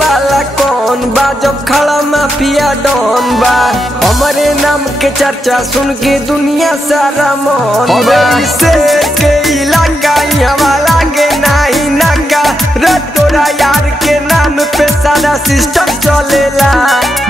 वाला कौन बा जब खड़ा माफिया डॉन बा? हमारे नाम के चर्चा सुन के दुनिया सारा मौन बा। से के इलाका यहाँ लागे नाही नाका। रे तोरा यार के नाम पे सारा सिस्टम चलेला।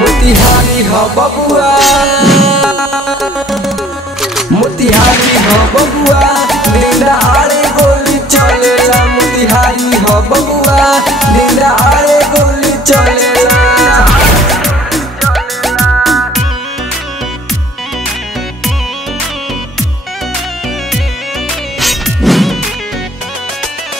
मोतिहारी हो बबुआ। मोतिहारी हो बबुआ। चलेला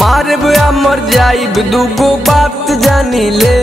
मारब आ मर जाइब दूगो बात जानी ले।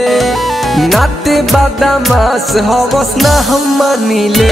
नाते बादामास हवस ना हम मानी ले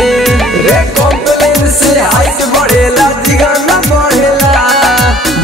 रे कॉम्प्लेन से हाइट बढ़ेला जिगाना बढ़ेला।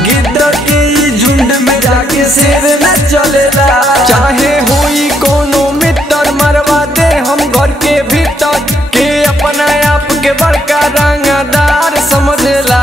गिद्ध के ई झुंड में जाके शेर न चलेला। चाहे होई कोनो मित्र, मरवा दे हम घर के भीतर। के अपना आप के बड़का रंगदार समझेला।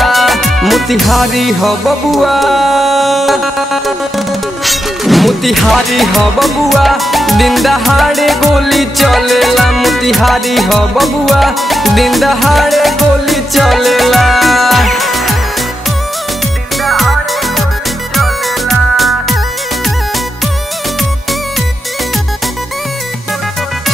मोतिहारी हो बबुआ। मोतिहारी हो बबुआ दिन दहाड़े गोली चलेला। मोतिहारी हो बबुआ दिन दहाड़े गोली चलेला।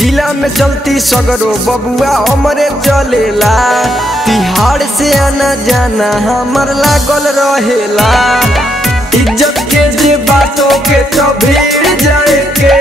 जिला में चलती सगरो बबुआ हमरे चलेला। तिहाड़ से आना जाना हमर लागल रहेला। इज़्ज़त के जे बातों के तो भीड़ जाए के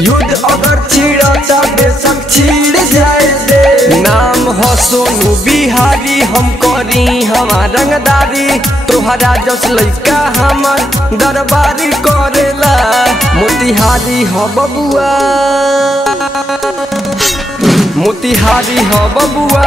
युद्ध अगर छिड़ता बेशक छिड़ जाए दे नाम हो सोनू, बिहारी हम करी हमार रंगदारी। तोहरा जस लइका हमर दरबारी करेला। मोतिहारी हो बबुआ। मोतिहारी हो बबुआ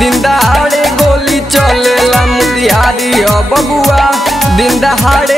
दिन दहाड़े गोली चलेला मोतिहारी हो बबुआ दिन दहाड़े